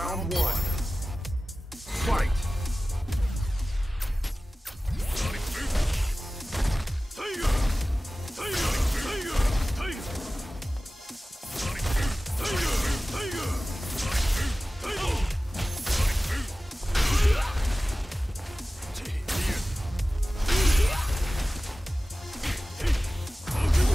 Round one. Fight!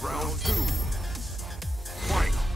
Round two. Fight!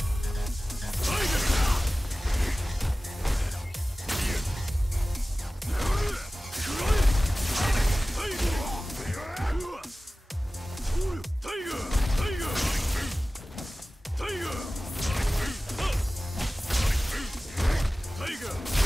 Guile